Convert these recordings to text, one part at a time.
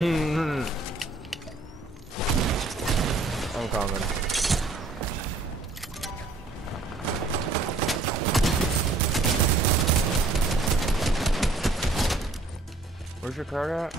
Hmm, hmm. I'm coming. Where's your card at?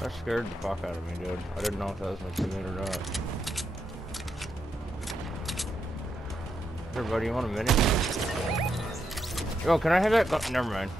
That scared the fuck out of me, dude. I didn't know if that was my teammate or not. Everybody, you want a minute? Yo, can I have that? Oh, never mind.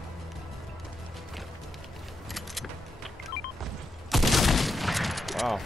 Wow.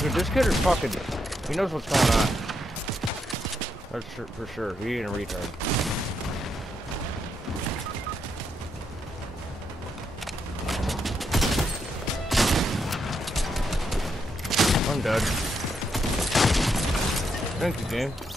Dude, this kid is fucking... He knows what's going on. That's for sure. He ain't a retard. I'm dead. Thank you, game.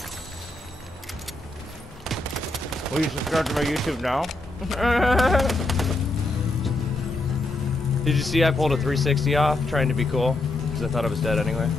Will you subscribe to my YouTube now? Did you see I pulled a 360 off trying to be cool? Because I thought I was dead anyway.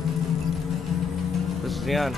This is the end.